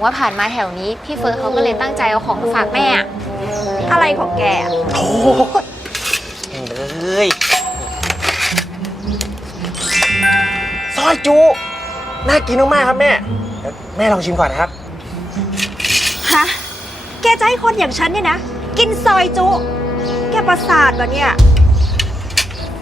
พวกหนูว่าผ่านมาแถวนี้ พี่เฟิร์สเขาก็เลยตั้งใจเอาของมาฝากแม่อะอะไรของแกอะโอ้ยนี่เลยซอยจุน่ากินมากๆครับแม่เดี๋ยวแม่ลองชิมก่อนนะครับ ฮะ แกจะให้คนอย่างฉันเนี่ยนะ กินซอยจุ แกประสาทวะเนี่ย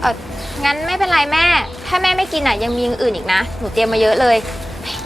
เอองั้นไม่เป็นไรแม่ ถ้าแม่ไม่กินอะยังมีอย่างอื่นอีกนะ หนูเตรียมมาเยอะเลย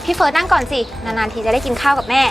พี่เฟิร์สนั่งก่อนสิ นานๆทีจะได้กินข้าวกับแม่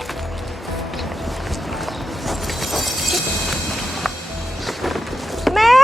แม่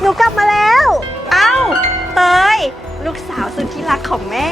หนูกลับมาแล้ว เอ้า เตย ลูกสาวสุดที่รักของแม่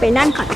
ไปนั่งก่อน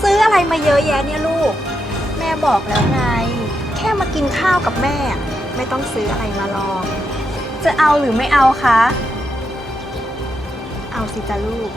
ซื้ออะไรมาเยอะแยะเนี่ยลูก แม่บอกแล้วไง แค่มากินข้าวกับแม่ ไม่ต้องซื้ออะไรมาลอง จะเอาหรือไม่เอาคะ เอาสิจ้ะลูก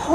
โห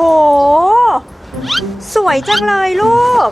สวยจังเลยลูก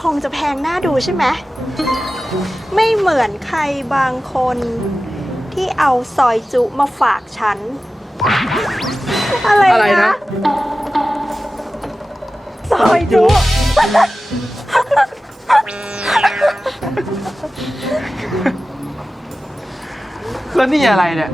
คงจะแพงหน้าดูใช่ไหม ไม่เหมือน ใครบางคนที่เอาซอยจุมาฝากฉัน อะไรอะไรนะ ซอยจุ แล้วนี่อะไรเนี่ย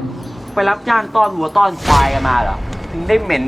ไปรับจ้างต้อนวัวต้อนควายกันมาเหรอ ถึงได้เหม็น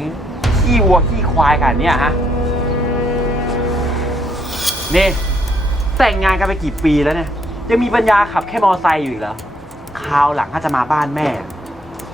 ขี้วัวขี้ควายกันเนี่ยฮะ นี่ แต่งงานกันไปกี่ปีแล้วเนี่ย ยังมีปัญญาขับแค่มอไซค์อยู่อีกเหรอคราวหลังถ้าจะมาบ้านแม่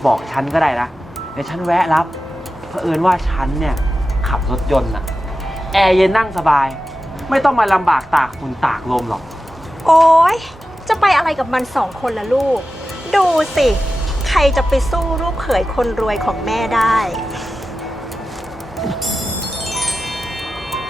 บอกฉันก็ได้นะเดี๋ยวฉันแวะรับเผอิญว่าฉันเนี่ยขับรถยนต์อะแอร์เย็นนั่งสบาย ไม่ต้องมาลำบากตากฝุ่นตากลมหรอก โอ้ยจะไปอะไรกับมันสองคนละลูก ดูสิ ใครจะไปสู้รูปเขยคนรวยของแม่ได้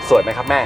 สวยไหมครับแม่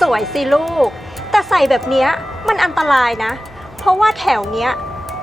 สวยสิลูก แต่ใส่แบบเนี้ยมันอันตรายนะ เพราะว่าแถวเนี้ย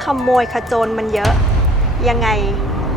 ขโมยขโจรมันเยอะ ยังไง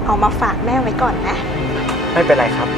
เอามาฝากแม่ไว้ก่อนนะ ไม่เป็นไรครับ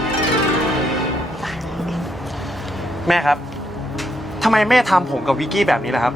แม่ครับทำไมแม่ทำผมกับวิกกี้แบบนี้ล่ะครับ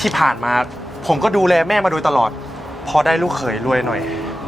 ที่ผ่านมาผมก็ดูแลแม่มาโดยตลอด พอได้ลูกเขยรวยหน่อย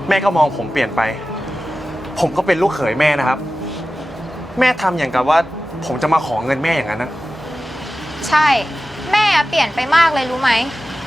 แม่ก็มองผมเปลี่ยนไป ผมก็เป็นลูกเขยแม่นะครับ แม่ทำอย่างกับว่า ผมจะมาขอเงินแม่อย่างนั้นนะ ใช่ แม่อะเปลี่ยนไปมากเลยรู้ไหม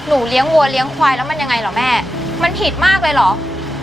หนูเลี้ยงวัวเลี้ยงควายแล้วมันยังไงเหรอแม่ มันผิดมากเลยเหรอ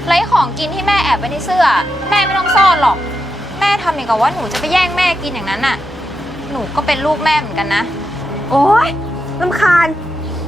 ไรของกินที่แม่แอบไว้ในเสื้อ แม่ไม่ต้องซ่อนหรอก แม่ทำอย่างกับว่าหนูจะไปแย่งแม่กินอย่างนั้นน่ะ หนูก็เป็นลูกแม่เหมือนกันนะ โอ๊ยลำคาญ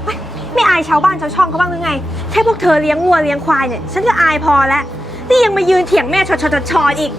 เฮ้ยไม่อายชาวบ้านชาวช่องเขาบ้างหรือไง แค่พวกเธอเลี้ยงวัวเลี้ยงควายเนี่ยฉันก็อายพอแล้วนี่ยังมายืนเถียงแม่ชอชอชอชออีก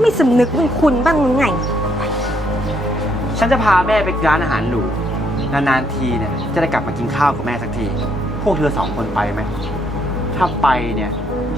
ไม่สำนึกบุญคุณบ้างหรือไง ฉันจะพาแม่ไปร้านอาหารหรู นานๆทีเนี่ยจะได้กลับมากินข้าวกับแม่สักที พวกเธอสองคนไปไหม ถ้าไปเนี่ย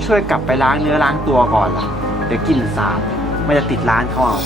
ช่วยกลับไปล้างเนื้อล้างตัวก่อนล่ะ เดี๋ยวกลินสาบมันจะติดร้านเขาเอา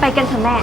ไปกันเถอะแม่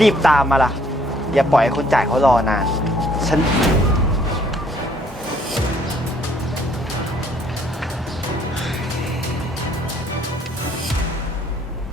รีบตามมาล่ะ อย่าปล่อยให้คนจ่ายเขารอนาน ฉัน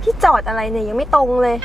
พี่จอดอะไรเนี่ยยังไม่ตรงเลย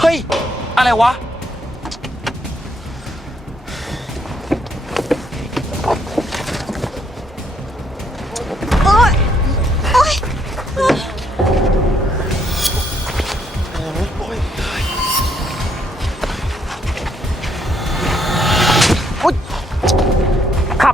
เฮ้ย อะไรวะ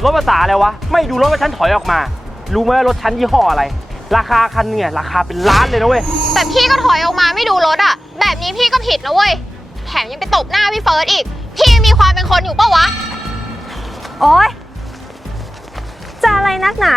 รถภาษาอะไรวะ ไม่ดูรถว่าฉันถอยออกมา รู้ไหมว่ารถฉันยี่ห้ออะไร ราคาคันเนี่ยราคาเป็นล้านเลยนะเว้ย แต่พี่ก็ถอยออกมาไม่ดูรถอะแบบนี้พี่ก็ผิดนะเว้ย แถมยังไปตบหน้าพี่เฟิร์สอีก พี่มีความเป็นคนอยู่ปะวะ โอ๊ย จะอะไรนักหนา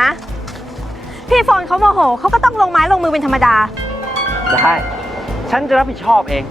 พี่โฟนเขาโมโหเขาก็ต้องลงไม้ลงมือเป็นธรรมดา ได้ ฉันจะรับผิดชอบเอง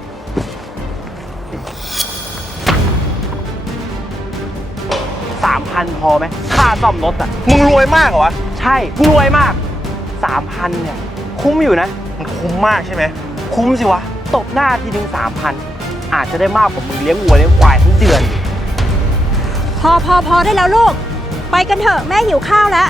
ามพันพอไหมค่าซ่อมรถอะ มึงรวยมากเหรอวะ ใช่กูรวยมากสามพันเนี่ย คุ้มอยู่นะ มันคุ้มมากใช่ไหม คุ้มสิวะ ตบหน้าทีหนึ่งสามพันอาจจะได้มากกว่ามึงเลี้ยงวัวเลี้ยงควายทั้งเดือน พอพอพอได้แล้วลูก ไปกันเถอะแม่หิวข้าวแล้ว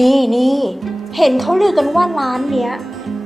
นี่นี่เห็นเขาลือกันว่าร้านเนี้ย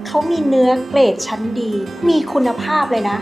เขามีเนื้อเกรดชั้นดี มีคุณภาพเลยนะ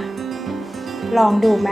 ลองดูไหม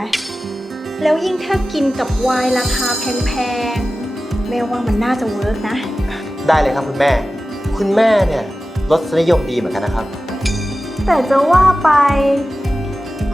แล้วยิ่งถ้ากินกับไวน์ราคาแพงๆแม่ว่ามันน่าจะเวิร์กนะ ได้เลยครับคุณแม่ คุณแม่เนี่ยรสนิยมดีเหมือนกันนะครับ แต่จะว่าไป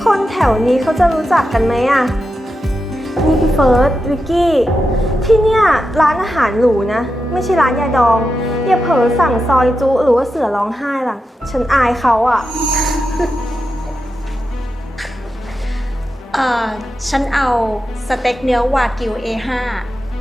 คนแถวนี้เขาจะรู้จักกันไหมอะนี่พี่เฟิร์สวิกกี้ ที่เนี่ยร้านอาหารหรูนะ ไม่ใช่ร้านยาดอง อย่าเผลอสั่งซอยจุหรือว่าเสือร้องไห้ล่ะ ฉันอายเขาอะเอ่อ ฉันเอาสเต็กเนื้อวากิว A5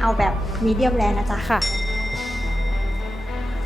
เอาแบบมีเดียมแรนะจ๊ะค่ะ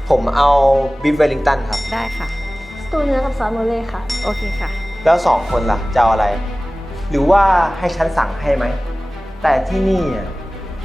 ผมเอาบิฟเวลลิงตันครับ ได้ค่ะ สตูเนื้อกับซอสโมเล่ค่ะ โอเคค่ะ แล้วสองคนล่ะจะเอาอะไร หรือว่าให้ฉันสั่งให้ไหม แต่ที่นี่อะ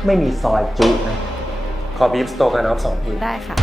ไม่มีซอยจุนะ ขอบีฟสโตกันอฟสองทีได้ค่ะ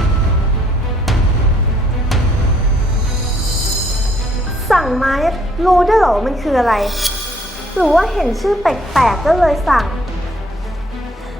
สั่งมาเนี่ยรู้ได้วยเหรอว่ามันคืออะไร หรือว่าเห็นชื่อแปลกๆก็เลยสั่ง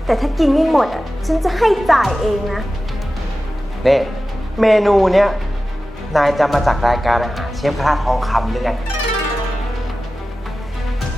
แต่ถ้ากินไม่หมดอะ ฉันจะให้จ่ายเองนะนี่เมนูเนี้ยนายจะมาจากรายการอาหารเชฟกระทะทองคำหรือไง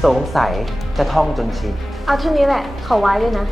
สงสัยจะท่องจนชิน เอาเท่านี้แหละขอไว้ด้วยนะ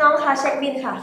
น้องคะเช็คบินค่ะ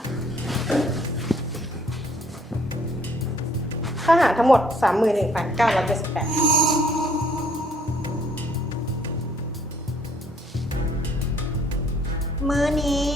ค่าอาหารทั้งหมด 31,978มื้อนี้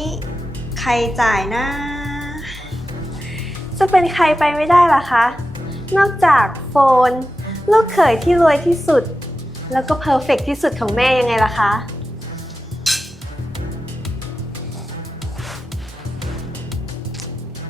ใครจ่ายนะ จะเป็นใครไปไม่ได้ล่ะคะ นอกจากโฟน ลูกเขยที่รวยที่สุด แล้วก็เพอร์เฟกที่สุดของแม่ยังไงล่ะคะ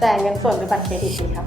แต่เงินส่วนหรือบัตรเครดิตดีครับ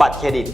บัตรเครดิต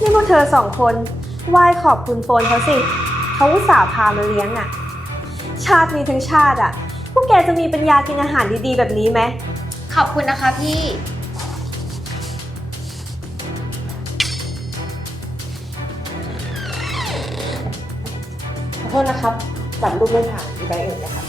นี่พวกเธอสองคนไหว้ขอบคุณโฟนเขาสิ เขาอุตส่าห์พามาเลี้ยงอะชาตินี้ทั้งชาติอะพวกแกจะมีปัญญากินอาหารดีๆ แบบนี้ไหม ขอบคุณนะคะพี่ ทษนะครับบัตรรูปไม่ผ่านมีใบอื่นนะครับ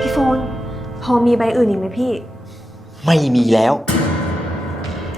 พี่โฟนพอมีใบอื่นอีกไหมพี่ ไม่มีแล้ว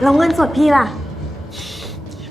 แล้วเงินสดพี่ล่ะ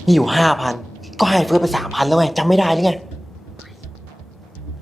มีอยู่ห้าพันก็ให้เฟิร์สไปสามพันแล้วไงจำไม่ได้หรือไง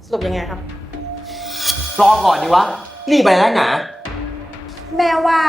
สรุปยังไงครับ รอก่อนดีวะ รีบไปแล้วหนาแม่ว่า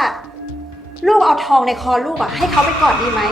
ลูกเอาทองในคอลูกอะให้เขาไปก่อนดีไหม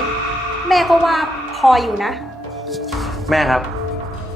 แม่ก็ว่าพออยู่นะ แม่ครับ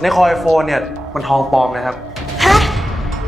ในคอยโฟนเนี่ยมันทองปลอมนะครับ ฮะ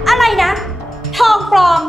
อะไรนะ ทองปลอม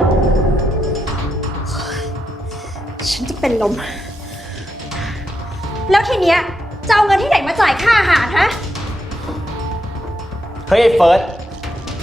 ฉันจะเป็นลม แล้วทีเนี้ยจะเอาเงินที่ไหนมาจ่ายค่าอาหารฮะ เฮ้ยไอ้เฟิร์ส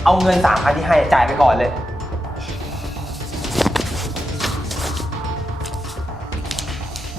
เอาเงินสามพันที่ให้จ่ายไปก่อนเลย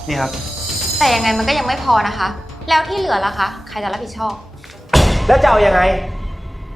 นี่ครับ แต่ยังไงมันก็ยังไม่พอนะคะ แล้วที่เหลือล่ะคะ ใครจะรับผิดชอบ แล้วจะเอายังไง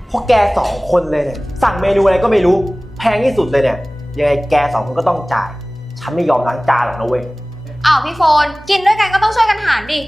พวกแกสองคนเลยเนี่ย สั่งเมนูอะไรก็ไม่รู้ แพงที่สุดเลยเนี่ย ยังไงแกสองคนก็ต้องจ่าย ฉันไม่ยอมล้างจานหรอกนะเว้ย อ้าวพี่โฟน กินด้วยกันก็ต้องช่วยกันหารดิ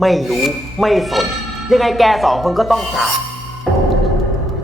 ไม่รู้ไม่สน ยังไงแกสองคนก็ต้องจ่าย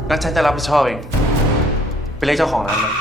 งั้นฉันจะรับผิดชอบเอง ไปเรียกเจ้าของร้านมา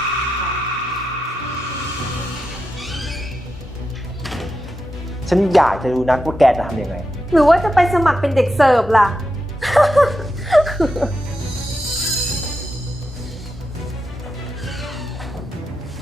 ฉันอยากจะดูนักว่าแกจะทำยังไง หรือว่าจะไปสมัครเป็นเด็กเสิร์ฟล่ะ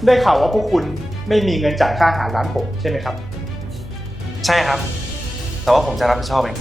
ได้ข่าวว่าพวกคุณไม่มีเงินจ่ายค่าอาหารร้านผมใช่ไหมครับ ใช่ครับ แต่ว่าผมจะรับผิดชอบเอง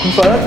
คุณเฟิร์ส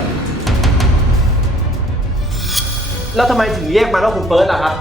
แล้วทำไมถึงเรียกมันว่าคุณเฟิร์สล่ะครับ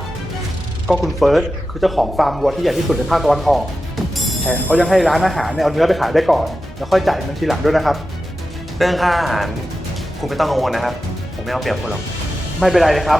ก็คุณเฟิร์สคือเจ้าของฟาร์มวัวที่ใหญ่ที่สุดในภาคตะวันออกแถม เขายังให้ร้านอาหารเนี่ยเอาเนื้อไปขายได้ก่อน แล้วค่อยจ่ายเงินทีหลังด้วยนะครับ เรื่องค่าอาหารคุณไม่ต้องกังวลนะครับ ผมไม่เอาเปรียบคุณหรอก ไม่เป็นไรเลยครับ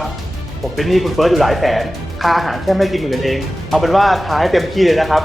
ผมเป็นหนี้คุณเฟิร์สอยู่หลายแสน ค่าอาหารแค่ไม่กี่หมื่นเอง เอาเป็นว่าทายให้เต็มที่เลยนะครับ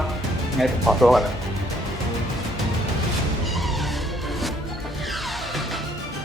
ยังไงผมขอตัวก่อนนะ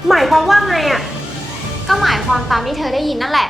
หมายความว่าไงอะก็หมายความตามที่เธอได้ยินนั่นแหละ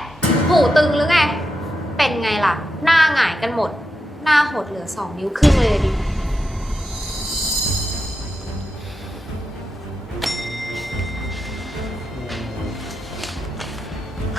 หูตึงหรือไง เป็นไงล่ะ หน้าหงายกันหมด หน้าหดเหลือสองนิ้วครึ่งเลยดิ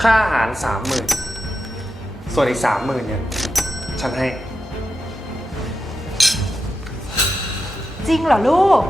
ค่าอาหารสามหมื่นส่วนอีกสามหมื่นเนี่ย ฉันให้ จริงเหรอลูก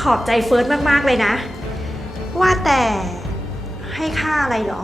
ขอบใจเฟิร์สมาก ๆ เลยนะ ว่าแต่ให้ค่าอะไรเหรอ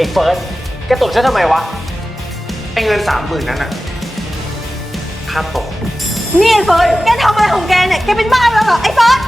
ไอ้เฟิร์ส แกตบฉันทำไมวะ ไอ้เงินสามหมื่นนั้นน่ะค่าตก นี่ไอ้เฟิร์สแกทำอะไรของแกเนี่ย แกเป็นบ้าแล้วเหรอ ไอ้เฟิร์ส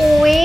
อุ๊ย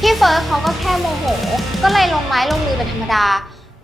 พี่เฟิร์สเขาก็แค่โมโห ก็เลยลงไม้ลงมือเป็นธรรมดา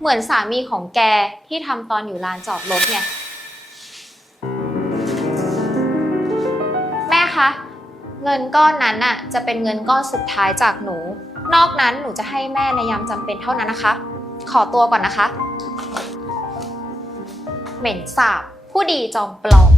เหมือนสามีของแกที่ทำตอนอยู่ลานจอดรถไงแม่คะ เงินก้อนนั้นน่ะจะเป็นเงินก้อนสุดท้ายจากหนู นอกนั้นหนูจะให้แม่ในยามจำเป็นเท่านั้นนะคะ ขอตัวก่อนนะคะ เหม็นสาบ ผู้ดีจอมปลอม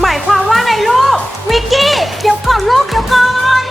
หมายความว่าไงลูก วิกกี้ เดี๋ยวก่อนลูก เดี๋ยวก่อน